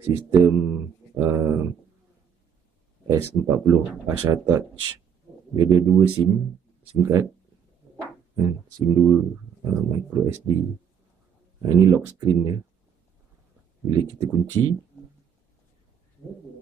sistem uh, S40 Asha Touch. Dia ada dua SIM SIM card kan? SIM 2 uh, micro SD nah, ini lock screen dia. Bila kita kunci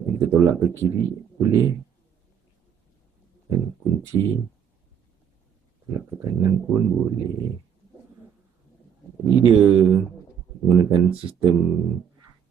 kita tolak ke kiri boleh. Dan kunci tolak ke kanan pun boleh. Jadi dia menggunakan sistem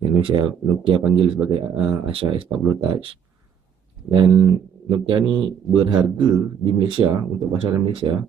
yang Nokia, Nokia panggil sebagai uh, Asha S40 Touch. Dan Nokia ni berharga di Malaysia untuk pasaran Malaysia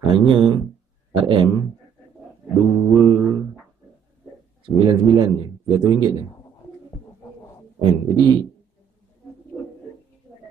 hanya RM 299 je RM300 je. Kan? Jadi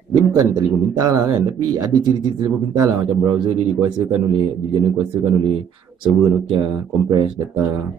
dia bukan telefon pintar lah kan tapi ada ciri-ciri telefon pintar lah. Macam browser dia dikuasakan oleh dia dikuasakan oleh server Nokia compress data.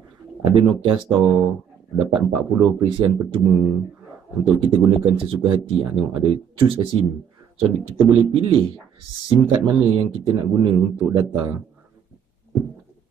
Ada Nokia Store dapat 40 perisian percuma untuk kita gunakan sesuka hati. Ha, tengok ada choose a SIM so kita boleh pilih SIM card mana yang kita nak guna untuk data.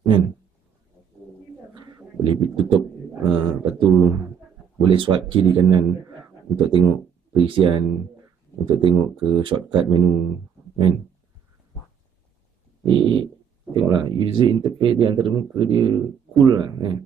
Kan? Boleh tutup uh, lepas tu boleh swipe kiri kanan untuk tengok perisian untuk tengok ke shortcut menu. Kan? Ni tengoklah user interface dia antara muka dia cool lah kan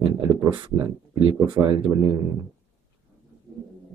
kan ada prof nak pilih profile macam mana?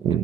Kan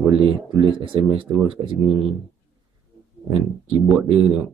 boleh tulis SMS terus kat sini. Kan keyboard dia tengok.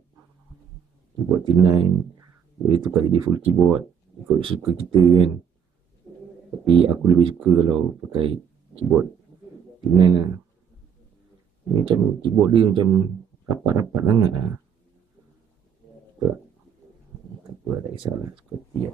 Keyboard T9 boleh tukar jadi full keyboard. Ikut suka kita kan. Tapi aku lebih suka kalau pakai keyboard T9 lah. Macam keyboard dia macam rapat-rapat sangat lah. Tak apa tak kisahlah seperti ya.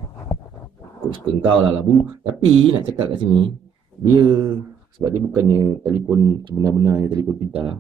Aku suka kau lah labu. Tapi nak cakap kat sini Dia Sebab dia bukannya telefon sebenar-benarnya telefon pintar.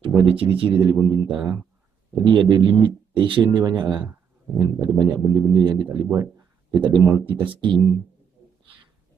Cuma ada ciri-ciri telefon pintar. Jadi ada limitation dia banyak lah. Kan? Ada banyak benda-benda yang dia tak boleh buat. Dia tak ada multitasking.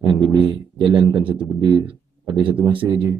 Kan? Dia boleh jalankan satu benda pada satu masa je.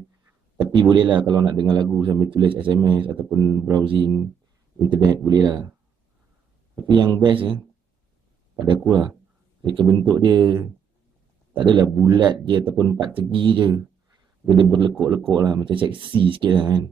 Tapi boleh lah kalau nak dengar lagu sambil tulis SMS Ataupun browsing internet boleh lah. Tapi yang best eh pada aku lah. Mereka bentuk dia tak adalah bulat je ataupun empat segi je. Dia berlekuk-lekuk lah macam seksi sikit lah kan.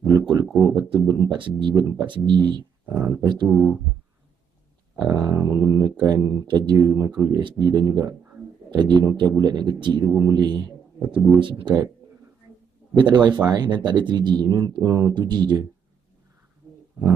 Berlekuk-lekuk lepas tu berempat segi berempat segi. Ha, lepas tu uh, menggunakan charger micro USB dan juga charger Nokia bulat yang kecil tu pun boleh. Lepas tu dua SIM card. Dia tak ada wifi dan tak ada 3G ini uh, 2G je. Ha,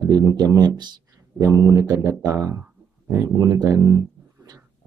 ada Nokia Maps yang menggunakan data eh, menggunakan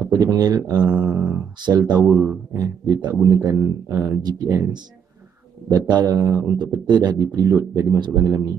apa dia panggil uh, cell tower eh dia tak gunakan uh, GPS data uh, untuk peta dah di preload dah dimasukkan dalam ni.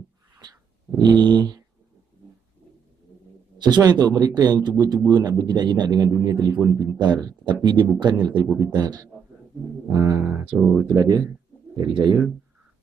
Jadi sesuai untuk mereka yang cuba-cuba nak berjinak-jinak dengan dunia telefon pintar tapi dia bukannya telefon pintar. Uh, so itulah dia dari saya.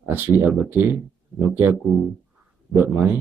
Asri Al-Bakir Nokia aku .my.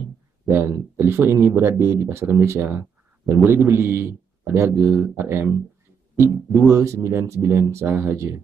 Dan telefon ini berada di pasaran Malaysia dan boleh dibeli pada harga RM 299 sahaja.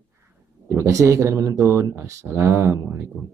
Terima kasih kerana menonton. Assalamualaikum.